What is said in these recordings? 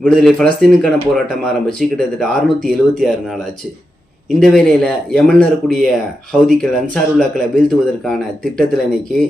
விடுதலை பலஸ்தீனுக்கான போராட்டம் ஆரம்பித்து கிட்டத்தட்ட அறுநூற்றி எழுபத்தி ஆறு நாள் ஆச்சு இந்த வேளையில் யமனில் இருக்கக்கூடிய ஹவுதிக்கள் அன்சாருல்லாக்களை வீழ்த்துவதற்கான திட்டத்தில் இன்னைக்கு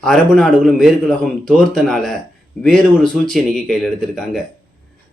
அரபு நாடுகளும் மேற்குலகம் தோர்த்தனால வேறு ஒரு சூழ்ச்சி இன்னைக்கு கையில் எடுத்திருக்காங்க.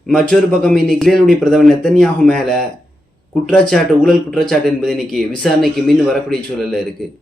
மற்றொரு பக்கம் இன்னைக்கு இஸ்ரேலுடைய பிரதமர் நெத்தன்யாகு மேலே குற்றச்சாட்டு ஊழல் குற்றச்சாட்டு என்பது இன்னைக்கு விசாரணைக்கு மின் வரக்கூடிய சூழலில் இருக்குது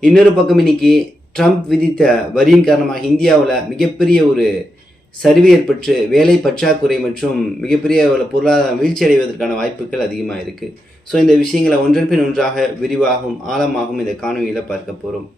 இன்னொரு பக்கம் இன்னைக்கு ட்ரம்ப் விதித்த வரியின் காரணமாக இந்தியாவில் மிகப்பெரிய ஒரு சரிவு ஏற்பட்டு வேலை பற்றாக்குறை மற்றும் மிகப்பெரிய பொருளாதாரம் வீழ்ச்சி அடைவதற்கான வாய்ப்புகள் அதிகமாக இருக்குது ஸோ இந்த விஷயங்களை ஒன்றன் பின் ஒன்றாக விரிவாகவும் ஆழமாகவும் இந்த காணொலியில் பார்க்க போகிறோம்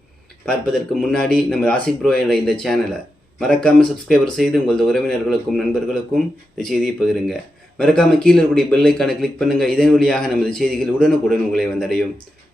பார்ப்பதற்கு முன்னாடி நம்ம ராசிக் ப்ரோ என்ற இந்த சேனலை மறக்காமல் சப்ஸ்கிரைபர் செய்து உங்களது உறவினர்களுக்கும் நண்பர்களுக்கும் இந்த செய்தியை பகிருங்க. மறக்காமல் கீழே இருக்கக்கூடிய பெல்லைக்கான கிளிக் பண்ணுங்கள் இதன் வழியாக நமது செய்திகள் உடனுக்குடன் உங்களை வந்தடையும்.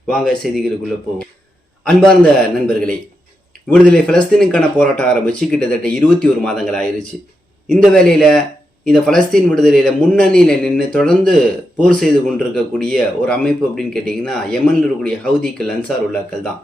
வாங்க செய்திகளுக்குள்ளே போவோம். அன்பார்ந்த நண்பர்களே விடுதலை பலஸ்தீனுக்கான போராட்டம் ஆரம்பித்து கிட்டத்தட்ட இருபத்தி ஒரு மாதங்கள் ஆயிருச்சு. இந்த வேலையில் இந்த பலஸ்தீன் விடுதலையில் முன்னணியில் நின்று தொடர்ந்து போர் செய்து கொண்டிருக்கக்கூடிய ஒரு அமைப்பு அப்படின்னு கேட்டிங்கன்னா யமனில் இருக்கக்கூடிய ஹவுதிக்கள் அன்சார் உல்லாக்கள் தான்.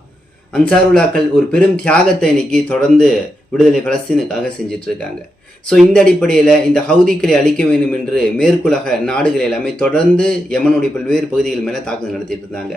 அன்சாருல்லாக்கள் ஒரு பெரும் தியாகத்தை இன்னைக்கு தொடர்ந்து விடுதலை பலஸ்தீனுக்காக செஞ்சுட்டு இருக்காங்க ஸோ இந்த அடிப்படையில் இந்த ஹவுதிக்களை அழிக்க வேண்டும் என்று மேற்குலக நாடுகள் எல்லாமே தொடர்ந்து யமனுடைய பல்வேறு பகுதிகள் மேலே தாக்குதல் நடத்திட்டு இருந்தாங்க.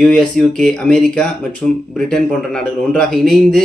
யுஎஸ் யூகே அமெரிக்கா மற்றும் பிரிட்டன் போன்ற நாடுகள் ஒன்றாக இணைந்து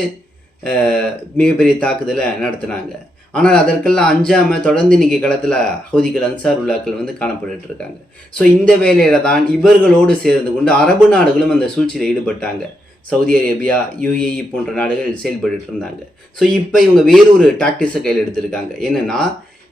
மிகப்பெரிய தாக்குதலை நடத்தினாங்க. ஆனால் அதற்கெல்லாம் அஞ்சாமல் தொடர்ந்து இன்றைக்கி களத்தில் ஹவுதிகள் அன்சார் உல்லாக்கள் வந்து காணப்பட்டு இருக்காங்க ஸோ இந்த வேலையில தான் இவர்களோடு சேர்ந்து கொண்டு அரபு நாடுகளும் அந்த சூழ்ச்சியில் ஈடுபட்டாங்க. சவுதி அரேபியா யுஏஇ போன்ற நாடுகள் செயல்பட்டு இருந்தாங்க ஸோ இப்போ இவங்க வேறொரு டாக்டிஸை கையில் எடுத்திருக்காங்க. என்னென்னா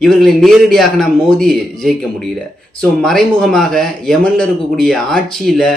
இவர்களை நேரடியாக நாம் மோதி ஜெயிக்க முடியல. ஸோ மறைமுகமாக யமனில் இருக்கக்கூடிய ஆட்சியில்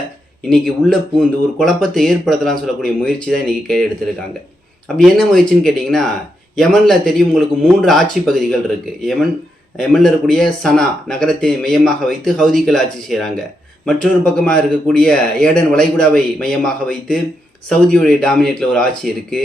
இன்றைக்கி உள்ளே பூந்து ஒரு குழப்பத்தை ஏற்படுத்தலாம்னு சொல்லக்கூடிய முயற்சி தான் இன்றைக்கி கையில் எடுத்திருக்காங்க. அப்படி என்ன முயற்சின்னு கேட்டிங்கன்னா யமனில் தெரியும் உங்களுக்கு மூன்று ஆட்சி பகுதிகள் இருக்குது யமன் யமனில் இருக்கக்கூடிய சனா நகரத்தை மையமாக வைத்து ஹவுதிகள் ஆட்சி செய்கிறாங்க மற்றொரு பக்கமாக இருக்கக்கூடிய ஏடன் வளைகுடாவை மையமாக வைத்து சவுதியுடைய டாமினேட்டில் ஒரு ஆட்சி இருக்குது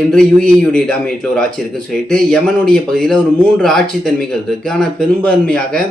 என்று யுஏயுடைய டாமினேட்டில் ஒரு ஆட்சி இருக்குன்னு சொல்லிட்டு யமனுடைய பகுதியில் ஒரு மூன்று ஆட்சி தன்மைகள் இருக்குது ஆனால் பெரும்பான்மையாக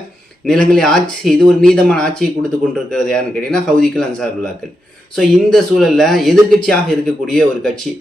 நிலங்களை ஆட்சி செய்து ஒரு நீதமான ஆட்சியை கொடுத்து கொண்டிருக்கிறது யாருன்னு கேட்டிங்கன்னா ஹவுதிகள் அன்சாருல்லாக்கள். ஸோ இந்த சூழலில் எதிர்க்கட்சியாக இருக்கக்கூடிய ஒரு கட்சி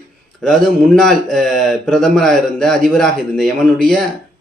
அதாவது முன்னாள் பிரதமராக இருந்த அதிபராக இருந்த யமனுடைய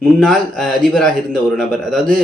முன்னாள் அதிபராக இருந்த ஒரு நபர் அதாவது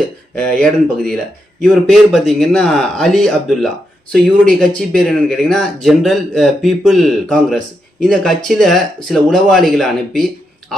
ஏடன் பகுதியில். இவர் பேர் பார்த்தீங்கன்னா அலி அப்துல்லா. ஸோ இவருடைய கட்சி பேர் என்னன்னு கேட்டிங்கன்னா ஜென்ரல் பீப்புள் காங்கிரஸ் இந்த கட்சியில் சில உளவாளிகளை அனுப்பி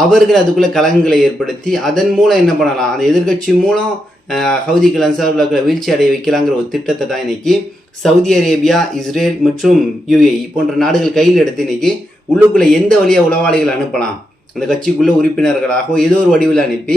அவர்கள் அதுக்குள்ளே கலகங்களை ஏற்படுத்தி அதன் மூலம் என்ன பண்ணலாம்? அந்த எதிர்க்கட்சி மூலம் அஹ், ஹவுதிகள் அன்சாருல்லாக்களை வீழ்ச்சி அடைய வைக்கலாங்கிற ஒரு திட்டத்தை தான் இன்னைக்கு சவுதி அரேபியா இஸ்ரேல் மற்றும் யுஏஇ போன்ற நாடுகள் கையில் எடுத்து இன்னைக்கு உள்ளுக்குள்ளே எந்த வழியாக உளவாளிகள் அனுப்பலாம்? அந்த கட்சிக்குள்ளே உறுப்பினர்களாகவோ ஏதோ ஒரு வடிவில் அனுப்பி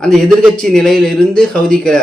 அந்த எதிர்க்கட்சி நிலையிலிருந்து ஹவுதிகளை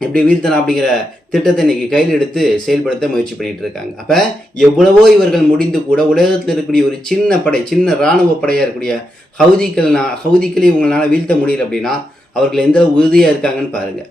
எப்படி வீழ்த்தலாம் அப்படிங்கிற திட்டத்தை இன்னைக்கு கையில் எடுத்து செயல்படுத்த முயற்சி பண்ணிட்டு இருக்காங்க. அப்போ எவ்வளவோ இவர்கள் முடிந்து கூட உலகத்தில் இருக்கக்கூடிய ஒரு சின்ன படை சின்ன இராணுவ படையாக இருக்கக்கூடிய ஹவுதிக்கள்னா ஹவுதிக்களை இவங்களால வீழ்த்த முடியல அப்படின்னா அவர்கள் எந்த உறுதியாக இருக்காங்கன்னு பாருங்கள்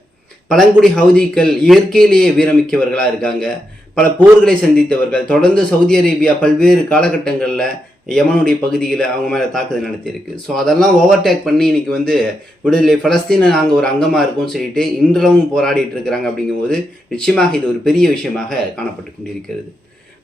பழங்குடி ஹவுதிக்கள் இயற்கையிலேயே வீரமிக்கவர்களாக இருக்காங்க. பல போர்களை சந்தித்தவர்கள் தொடர்ந்து சவுதி அரேபியா பல்வேறு காலகட்டங்களில் யமனுடைய பகுதியில் அவங்க மேலே தாக்குதல் நடத்தியிருக்கு. ஸோ அதெல்லாம் ஓவர்டேக் பண்ணி இன்றைக்கி வந்து விடுதலை ஃபலஸ்தீனை நாங்கள் ஒரு அங்கமாக இருக்கோம்னு சொல்லிட்டு இன்றளவும் போராடிட்டு இருக்கிறாங்க அப்படிங்கும்போது நிச்சயமாக இது ஒரு பெரிய விஷயமாக காணப்பட்டு கொண்டிருக்கிறது.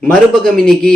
மறுபக்கம் இன்னைக்கு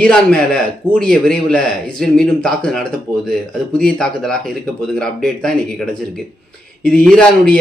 ஈரான் மேலே கூடிய விரைவில் இஸ்ரேல் மீண்டும் தாக்குதல் நடத்த போகுது. அது புதிய தாக்குதலாக இருக்க போகுதுங்கிற அப்டேட் தான் இன்னைக்கு கிடச்சிருக்கு. இது ஈரானுடைய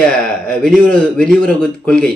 வெளியுறவு வெளியுறவு கொள்கை.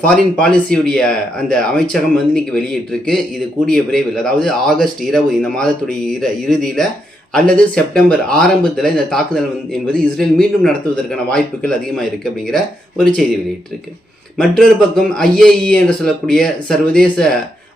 ஃபாரின் பாலிசியுடைய அந்த அமைச்சகம் வந்து இன்னைக்கு வெளியிட்டிருக்கு. இது கூடிய விரைவில் அதாவது ஆகஸ்ட் இரவு இந்த மாதத்துடைய இர இறுதியில் அல்லது செப்டம்பர் ஆரம்பத்தில் இந்த தாக்குதல் என்பது இஸ்ரேல் மீண்டும் நடத்துவதற்கான வாய்ப்புகள் அதிகமாக இருக்குது அப்படிங்கிற ஒரு செய்தி வெளியிட்டிருக்கு. மற்றொரு பக்கம் ஐஏஇ என்று சொல்லக்கூடிய சர்வதேச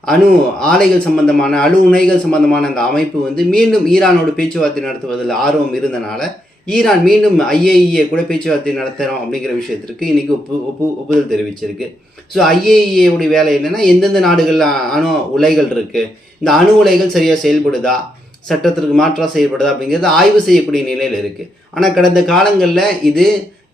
அணு ஆலைகள் சம்பந்தமான அணு உணைகள் சம்பந்தமான அந்த அமைப்பு வந்து மீண்டும் ஈரானோடு பேச்சுவார்த்தை நடத்துவதில் ஆர்வம் இருந்தனால ஈரான் மீண்டும் ஐஏஇஏ கூட பேச்சுவார்த்தை நடத்துகிறோம் அப்படிங்கிற விஷயத்திற்கு இன்றைக்கி ஒப்பு ஒப்பு ஒப்புதல் தெரிவிச்சிருக்கு. ஸோ ஐஏஇஏவுடைய வேலை என்னென்னா எந்தெந்த நாடுகளில் அணு உலைகள் இருக்குது இந்த அணு உலைகள் சரியாக செயல்படுதா சட்டத்திற்கு மாற்றாக செயல்படுதா அப்படிங்கிறது ஆய்வு செய்யக்கூடிய நிலையில் இருக்குது ஆனால் கடந்த காலங்களில் இது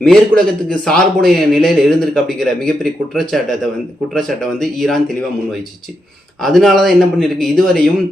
மேற்குலகத்துக்கு சார்புடைய நிலையில் இருந்திருக்கு அப்படிங்கிற மிகப்பெரிய குற்றச்சாட்டத்தை வந்து குற்றச்சாட்டை வந்து ஈரான் தெளிவாக முன்வைச்சிச்சு. அதனால தான் என்ன பண்ணியிருக்கு இதுவரையும்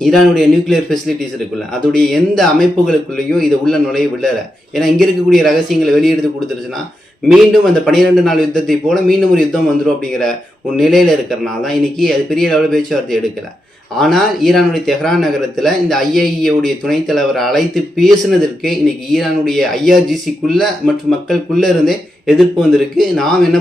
ஈரானுடைய நியூக்ளியர் ஃபெசிலிட்டிஸ் இருக்குல்ல அதோடைய எந்த அமைப்புகளுக்குள்ளேயும் இதை உள்ள நுழைய விடலை. ஏன்னா இங்கே இருக்கக்கூடிய ரகசியங்களை வெளியெடுத்து கொடுத்துருச்சுன்னா மீண்டும் அந்த பன்னிரெண்டு நாள் யுத்தத்தை போல மீண்டும் ஒரு யுத்தம் வந்துடும் அப்படிங்கிற ஒரு நிலையில் இருக்கிறனால தான் இன்னைக்கு அது பெரிய லெவலில் பேச்சுவார்த்தை எடுக்கலை. ஆனால் ஈரானுடைய தெஹ்ரான் நகரத்தில் இந்த ஐஏஇஏவுடைய துணைத் தலைவரை அழைத்து பேசினதற்கு இன்னைக்கு ஈரானுடைய ஐஆர்ஜிசிக்குள்ளே மற்றும் மக்களுக்குள்ளே இருந்தே எதிர்ப்பு வந்திருக்கு. நாம் என்ன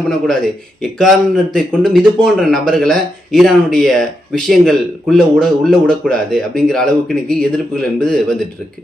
பண்ணக்கூடாது? எக்காரணத்தை கொண்டும் இது போன்ற நபர்களை ஈரானுடைய விஷயங்களுக்குள்ளே உட உள்ளே விடக்கூடாது அப்படிங்கிற அளவுக்கு இன்னைக்கு எதிர்ப்புகள் என்பது வந்துட்டு இருக்கு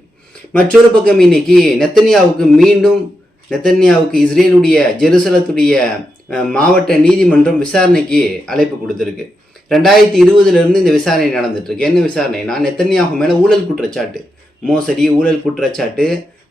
மற்றொரு பக்கம் இன்னைக்கு நெத்தனியாவுக்கு மீண்டும் நெத்தன்யாவுக்கு இஸ்ரேலுடைய ஜெருசலத்துடைய மாவட்ட நீதிமன்றம் விசாரணைக்கு அழைப்பு கொடுத்துருக்கு. ரெண்டாயிரத்தி இருபதுலேருந்து இந்த விசாரணை நடந்துட்டுருக்கு. என்ன விசாரணைனா நெத்தன்யாகு மேலே ஊழல் குற்றச்சாட்டு மோசடி ஊழல் குற்றச்சாட்டு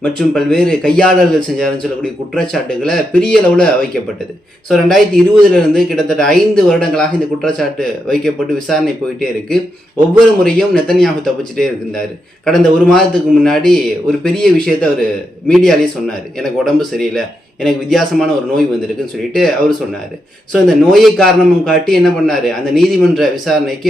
மற்றும் பல்வேறு கையாளர்கள் செஞ்சாருன்னு சொல்லக்கூடிய குற்றச்சாட்டுகளை பெரிய அளவில் வைக்கப்பட்டது. ஸோ ரெண்டாயிரத்தி இருபதுலேருந்து கிட்டத்தட்ட ஐந்து வருடங்களாக இந்த குற்றச்சாட்டு வைக்கப்பட்டு விசாரணை போயிட்டே இருக்குது ஒவ்வொரு முறையும் நெத்தனியாக தப்பிச்சுட்டே இருந்தார். கடந்த ஒரு மாதத்துக்கு முன்னாடி ஒரு பெரிய விஷயத்தை அவர் மீடியாலேயே சொன்னார். எனக்கு உடம்பு சரியில்லை எனக்கு வித்தியாசமான ஒரு நோய் வந்திருக்குன்னு சொல்லிட்டு அவர் சொன்னார். ஸோ அந்த நோயை காரணமும் காட்டி என்ன பண்ணார்? அந்த நீதிமன்ற விசாரணைக்கு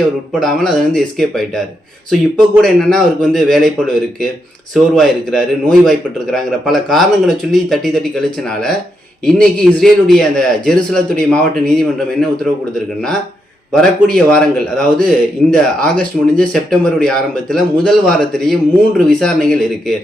அவர் உட்படாமல் அதை வந்து எஸ்கேப் ஆயிட்டார். ஸோ இப்போ கூட என்னென்னா அவருக்கு வந்து வேலைப்பழு இருக்குது சோர்வாக இருக்கிறாரு நோய்வாய்ப்பட்டிருக்கிறாங்கிற பல காரணங்களை சொல்லி தட்டி தட்டி கழிச்சனால இன்றைக்கி இஸ்ரேலுடைய அந்த ஜெருசலத்துடைய மாவட்ட நீதிமன்றம் என்ன உத்தரவு கொடுத்துருக்குன்னா வரக்கூடிய வாரங்கள் அதாவது இந்த ஆகஸ்ட் முடிஞ்ச செப்டம்பருடைய ஆரம்பத்தில் முதல் வாரத்திலேயே மூன்று விசாரணைகள் இருக்குது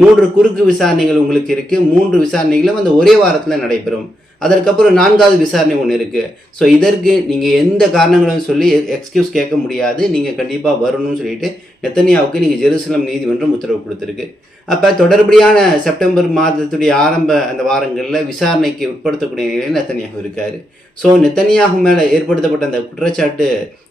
மூன்று குறுக்கு விசாரணைகள் உங்களுக்கு இருக்கு. மூன்று விசாரணைகளும் அந்த ஒரே வாரத்தில் நடைபெறும். அதற்கப்புறம் நான்காவது விசாரணை ஒன்று இருக்குது ஸோ இதற்கு நீங்கள் எந்த காரணங்களும் சொல்லி எக்ஸ்கியூஸ் கேட்க முடியாது. நீங்கள் கண்டிப்பாக வரணும்னு சொல்லிட்டு நெத்தனியாவுக்கு நீங்கள் ஜெருசலம் நீதிமன்றம் உத்தரவு கொடுத்துருக்கு. அப்போ தொடர்படியான செப்டம்பர் மாதத்துடைய ஆரம்ப அந்த வாரங்களில் விசாரணைக்கு உட்படுத்தக்கூடிய நிலையில் நெத்தனியாகு இருக்கார். ஸோ நெத்தனியாகு மேலே ஏற்படுத்தப்பட்ட அந்த குற்றச்சாட்டு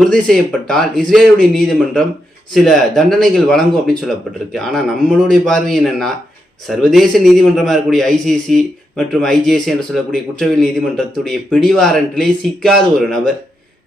உறுதி செய்யப்பட்டால் இஸ்ரேலுடைய நீதிமன்றம் சில தண்டனைகள் வழங்கும் அப்படின்னு சொல்லப்பட்டிருக்கு. ஆனால் நம்மளுடைய பார்வை என்னென்னா சர்வதேச நீதிமன்றமாக இருக்கக்கூடிய ஐசிசி மற்றும் ஐஜேசி என்று சொல்லக்கூடிய குற்றவியல் நீதிமன்றத்துடைய பிடிவாரண்டிலே சிக்காத ஒரு நபர்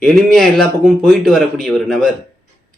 எளிமையாக எல்லா பக்கமும் போயிட்டு வரக்கூடிய ஒரு நபர்.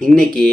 இன்னைக்கு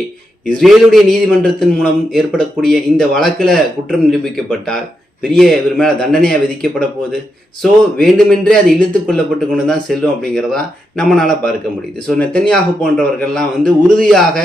இஸ்ரேலுடைய நீதிமன்றத்தின் மூலம் ஏற்படக்கூடிய இந்த வழக்கில் குற்றம் நிரூபிக்கப்பட்டால் பெரிய இவர் மேலே தண்டனையாக விதிக்கப்பட போகுது. ஸோ வேண்டுமென்றே அது இழுத்து கொள்ளப்பட்டு கொண்டு தான் செல்லும் அப்படிங்கிறதா நம்மளால் பார்க்க முடியுது. ஸோ நெத்தனியாக போன்றவர்கள்லாம் வந்து உறுதியாக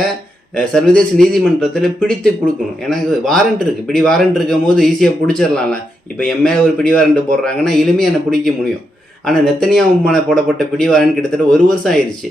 சர்வதேச நீதிமன்றத்தில் பிடித்து கொடுக்கணும். எனக்கு வாரண்ட் இருக்குது பிடி வாரண்ட் இருக்கும் போது ஈஸியாக பிடிச்சிடலாம்ல. இப்போ எம் மேலே ஒரு பிடி வாரண்ட் போடுறாங்கன்னா எளிமையாக என்னை பிடிக்க முடியும். ஆனால் நெத்தனியா உமான போடப்பட்ட பிடி வாரண்ட் கிட்டத்தட்ட ஒரு வருஷம் ஆயிடுச்சு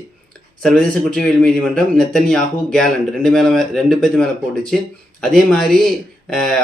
சர்வதேச குற்றவியல் நீதிமன்றம் நெத்தனியாகு கேலண்ட் ரெண்டு மேலே ரெண்டு பேர்த்து மேலே போட்டுச்சு. அதே மாதிரி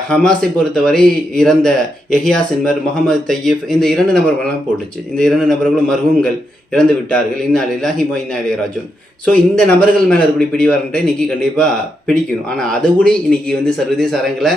ஹமாஸை பொறுத்தவரை இறந்த எஹியா சின்மர் முகமது தையீப் இந்த இரண்டு நபர்களெல்லாம் போட்டுச்சு. இந்த இரண்டு நபர்களும் மர்ஹூம்கள் இறந்து விட்டார்கள். இன்னாலில்லா ஹிமோ இன்னாலே ராஜோன் ஸோ இந்த நபர்கள் மேலே இருக்கக்கூடிய பிடிவாரன்ட்டை இன்னைக்கு கண்டிப்பாக பிடிக்கணும். ஆனால் அது கூட இன்னைக்கு வந்து சர்வதேச அரங்கில்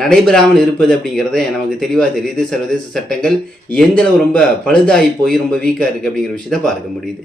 நடைபெறாமல் இருப்பது அப்படிங்கிறத நமக்கு தெளிவாக தெரியுது. சர்வதேச சட்டங்கள் எந்தளவு ரொம்ப பழுதாகி போய் ரொம்ப வீக்காக இருக்குது அப்படிங்கிற விஷயத்தை பார்க்க முடியுது.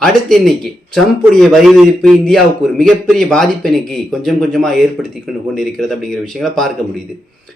அடுத்து இன்னைக்கு ட்ரம்ப்புடைய வரி விதிப்பு இந்தியாவுக்கு ஒரு மிகப்பெரிய பாதிப்பு இன்னைக்கு கொஞ்சம் கொஞ்சமாக ஏற்படுத்தி கொண்டு கொண்டிருக்கிறது அப்படிங்கிற விஷயங்களை பார்க்க முடியுது.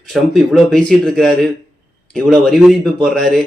ட்ரம்ப் இவ்வளோ பேசிகிட்டு இருக்கிறாரு இவ்வளோ வரி விதிப்பு போடுறாரு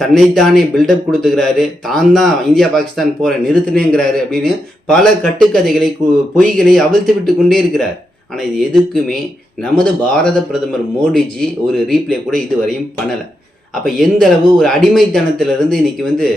தன்னைத்தானே பில்டப் கொடுத்துக்கிறாரு தான் தான் இந்தியா பாகிஸ்தான் போகிற நிறுத்தினேங்கிறாரு அப்படின்னு பல கட்டுக்கதைகளை கு- பொய்களை அவிழ்த்து விட்டு கொண்டே இருக்கிறார். ஆனால் இது எதுக்குமே நமது பாரத பிரதமர் மோடிஜி ஒரு ரீப்ளே கூட இதுவரையும் பண்ணலை. அப்போ எந்த அளவு ஒரு அடிமைத்தனத்திலிருந்து இன்னைக்கு வந்து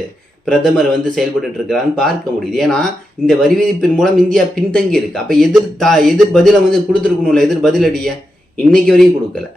பிரதமர் வந்து செயல்பட்டு இருக்கிறான்னு பார்க்க முடியுது. ஏன்னா இந்த வரி விதிப்பின் மூலம் இந்தியா பின்தங்கி இருக்கு அப்போ எதிர் தா எதிர் பதிலை வந்து கொடுத்துருக்கணும்ல எதிர் பதிலடிய? இன்னைக்கு வரையும் கொடுக்கல.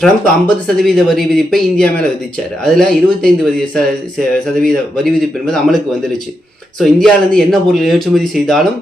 ட்ரம்ப் ஐம்பது சதவீத வரி விதிப்பை இந்தியா மேலே விதிச்சார். அதில் இருபத்தைந்து வரி சதவீத வரி விதிப்பு என்பது அமலுக்கு வந்துருச்சு. ஸோ இந்தியாவிலேருந்து என்ன பொருள் ஏற்றுமதி செய்தாலும்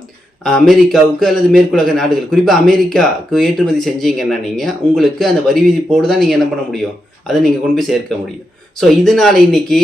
அமெரிக்காவுக்கு அல்லது மேற்குலக நாடுகள் குறிப்பாக அமெரிக்காவுக்கு ஏற்றுமதி செஞ்சீங்கன்னா நீங்கள் உங்களுக்கு அந்த வரி விதிப்போடு தான் நீங்கள் என்ன பண்ண முடியும்? அதை நீங்கள் கொண்டு போய் சேர்க்க முடியும். ஸோ இதனால இன்னைக்கு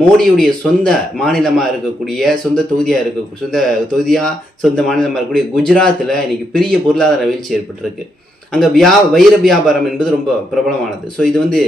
மோடியுடைய சொந்த மாநிலமாக இருக்கக்கூடிய சொந்த தொகுதியாக இருக்க சொந்த தொகுதியாக சொந்த மாநிலமாக இருக்கக்கூடிய குஜராத்தில் இன்னைக்கு பெரிய பொருளாதார வீழ்ச்சி ஏற்பட்டிருக்கு. அங்கே வியா வைர வியாபாரம் என்பது ரொம்ப பிரபலமானது. ஸோ இது வந்து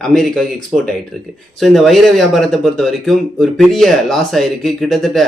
அமெரிக்காவுக்கு எக்ஸ்போர்ட் ஆகிட்டு இருக்கு ஸோ இந்த வைர வியாபாரத்தை பொறுத்த வரைக்கும் ஒரு பெரிய லாஸ் ஆகிருக்கு கிட்டத்தட்ட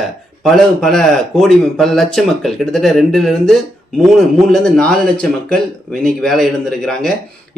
பல பல கோடி பல லட்ச மக்கள் கிட்டத்தட்ட ரெண்டுலேருந்து மூணு மூணுலேருந்து நாலு லட்சம் மக்கள் இன்னைக்கு வேலை இழந்திருக்கிறாங்க.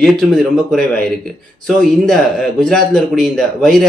ஏற்றுமதி ரொம்ப குறைவாயிருக்கு. ஸோ இந்த குஜராத்தில் இருக்கக்கூடிய இந்த வைர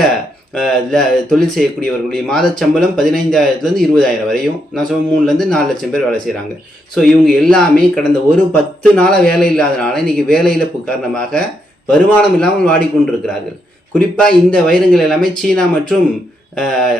இதில் தொழில் செய்யக்கூடியவர்களுடைய மாத சம்பளம் பதினைந்தாயிரத்துலேருந்து இருபதாயிரம் வரையும் நான் சொல்ல மூணுலேருந்து நாலு லட்சம் பேர் வேலை செய்கிறாங்க ஸோ இவங்க எல்லாமே கடந்த ஒரு பத்து நாளாக வேலை இல்லாதனால இன்றைக்கி வேலை இழப்பு காரணமாக வருமானம் இல்லாமல் வாடிக்கொண்டிருக்கிறார்கள். குறிப்பாக இந்த வைரங்கள் எல்லாமே சீனா மற்றும்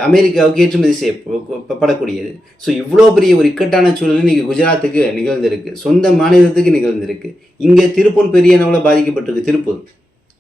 அமெரிக்காவுக்கு ஏற்றுமதி செய்யப்படக்கூடியது ஸோ இவ்வளோ பெரிய ஒரு இக்கட்டான சூழல் இன்றைக்கி குஜராத்துக்கு நிகழ்ந்திருக்கு. சொந்த மாநிலத்துக்கு நிகழ்ந்திருக்கு. இங்கே திருப்பூர் பெரிய அளவில் பாதிக்கப்பட்டிருக்கு. திருப்பூர்.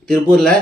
திருப்பூரில்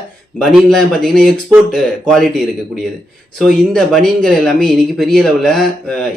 பனியன்லாம் பார்த்தீங்கன்னா எக்ஸ்போர்ட் குவாலிட்டி இருக்கக்கூடியது. ஸோ இந்த பனியன்கள் எல்லாமே இன்றைக்கி பெரிய அளவில்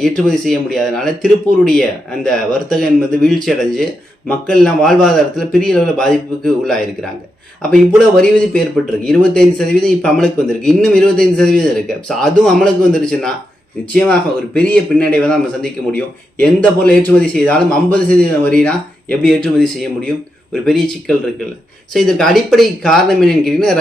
ஏற்றுமதி செய்ய முடியாதனால திருப்பூருடைய அந்த வர்த்தகம் என்பது வீழ்ச்சி அடைஞ்சு மக்கள்லாம் வாழ்வாதாரத்தில் பெரிய அளவில் பாதிப்புக்கு உள்ளாயிருக்கிறாங்க. அப்போ இவ்வளோ வரி விதிப்பு ஏற்பட்டிருக்கு. இருபத்தைந்து சதவீதம் இப்போ அமலுக்கு வந்திருக்கு. இன்னும் இருபத்தைந்து சதவீதம் இருக்கு. ஸோ அதுவும் அமலுக்கு வந்துருச்சுன்னா நிச்சயமாக ஒரு பெரிய பின்னடைவை தான் நம்ம சந்திக்க முடியும். எந்த பொருள் ஏற்றுமதி செய்தாலும் ஐம்பது சதவீதம் வரினா எப்படி ஏற்றுமதி செய்ய முடியும்? ஒரு பெரிய சிக்கல் இருக்குல்ல. ஸோ இதற்கு அடிப்படை காரணம் என்னன்னு கேட்டிங்கன்னா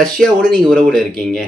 ரஷ்யாவோடு நீங்கள் உறவுல இருக்கீங்க.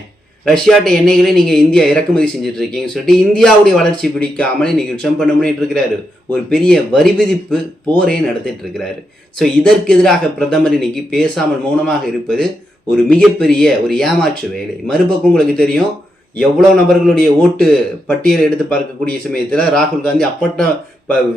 ரஷ்யாட்ட எண்ணெய்களை நீங்கள் இந்தியா இறக்குமதி செஞ்சுட்டு இருக்கீங்கன்னு சொல்லிட்டு இந்தியாவுடைய வளர்ச்சி பிடிக்காமல் இன்னைக்கு ட்ரம்ப் என்ன பண்ணிட்டு இருக்கிறாரு ஒரு பெரிய வரி விதிப்பு போரே நடத்திட்டு இருக்கிறாரு ஸோ இதற்கு எதிராக பிரதமர் இன்னைக்கு பேசாமல் மௌனமாக இருப்பது ஒரு மிகப்பெரிய ஒரு ஏமாற்று வேலை. மறுபக்கம் உங்களுக்கு தெரியும் எவ்வளோ நபர்களுடைய ஓட்டு பட்டியலை எடுத்து பார்க்கக்கூடிய சமயத்தில் ராகுல் காந்தி அப்பட்ட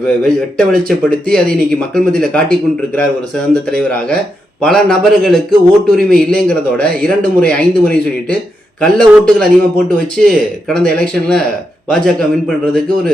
வெ- வெட்ட வெளிச்சப்படுத்தி அதை இன்னைக்கு மக்கள் மத்தியில் காட்டி கொண்டிருக்கிறார் ஒரு சிறந்த தலைவராக. பல நபர்களுக்கு ஓட்டுரிமை இல்லைங்கிறதோட இரண்டு முறை ஐந்து முறைன்னு சொல்லிட்டு கள்ள ஓட்டுகள் அதிகமாக போட்டு வச்சு கடந்த எலெக்ஷனில் பாஜக வின் பண்ணுறதுக்கு ஒரு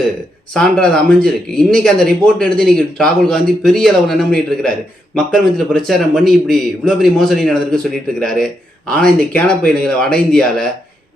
சான்றாக அது அமைஞ்சிருக்கு. இன்றைக்கி அந்த ரிப்போர்ட் எடுத்து இன்றைக்கி ராகுல் காந்தி பெரிய அளவில் என்ன பண்ணிகிட்டு இருக்கிறாரு? மக்கள் மத்தியில் பிரச்சாரம் பண்ணி இப்படி இவ்வளோ பெரிய மோசடி நடந்திருக்கு சொல்லிட்டு இருக்கிறாரு. ஆனால் இந்த கேனப்பயில்களை வட இந்தியாவில்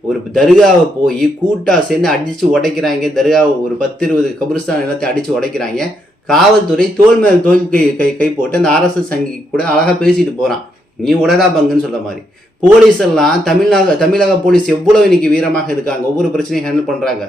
ஒரு தர்காவை போய் கூட்டாக சேர்ந்து அடித்து உடைக்கிறாங்க. தர்காவை ஒரு பத்து இருபது கபிரிஸ்தான் எல்லாத்தையும் அடித்து உடைக்கிறாங்க. காவல்துறை தோல் மேல் தோல் கை கை கை போட்டு அந்த ஆர்எஸ்எஸ் சங்கி கூட அழகாக பேசிட்டு போகிறான் நீ உடடா பங்குன்னு சொல்ல மாதிரி. போலீஸ் எல்லாம் தமிழ்நாடு தமிழக போலீஸ் எவ்வளவு இன்னைக்கு வீரமாக இருக்காங்க? ஒவ்வொரு பிரச்சனையும் ஹேண்டில் பண்ணுறாங்க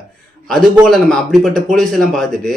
அதுபோல் நம்ம அப்படிப்பட்ட போலீஸ் எல்லாம் பார்த்துட்டு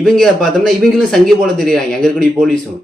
இவங்கள பார்த்தோம்னா இவங்களும் சங்கி போல தெரியுறாங்க. அங்கே இருக்கக்கூடிய போலீஸும்.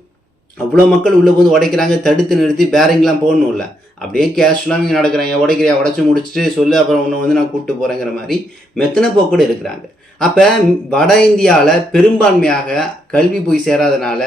அவ்வளோ மக்கள் உள்ளே வந்து உடைக்கிறாங்க தடுத்து நிறுத்தி பேரிங்லாம் போடணும்ல. அப்படியே கேஷ்லாம் இங்கே நடக்கிறாங்க. உடைக்கிறியா? உடச்சி முடிச்சுட்டு சொல்லு அப்புறம் உன்னை வந்து நான் கூப்பிட்டு போகிறேங்கிற மாதிரி மெத்தனை போக்கூட இருக்கிறாங்க. அப்போ வட இந்தியாவில் பெரும்பான்மையாக கல்வி போய் சேராதனால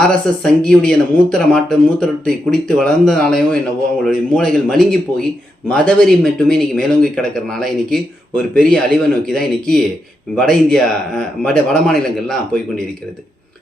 ஆர்எஸ்எஸ் சங்கியுடைய அந்த மூத்திர மாட்டு மூத்திரத்தை குடித்து வளர்ந்தனாலையும் என்னவோ அவங்களுடைய மூளைகள் மலுங்கி போய் மதவெறி மட்டுமே இன்றைக்கி மேலோங்கி கிடக்கிறனால இன்றைக்கி ஒரு பெரிய அழிவை நோக்கி தான் இன்றைக்கி வட இந்தியா வட வட மாநிலங்கள்லாம் போய்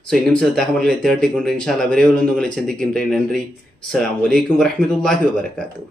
ஸோ இன்னும் சில தகவல்களை திரட்டிக்கொண்டு கொண்டு இன்ஷா விரைவில் வந்து உங்களை சந்திக்கின்றேன். நன்றி. அஸ்லாம் வலைக்கம் வரமத்துல்லாஹி வபரகாத்துஹு.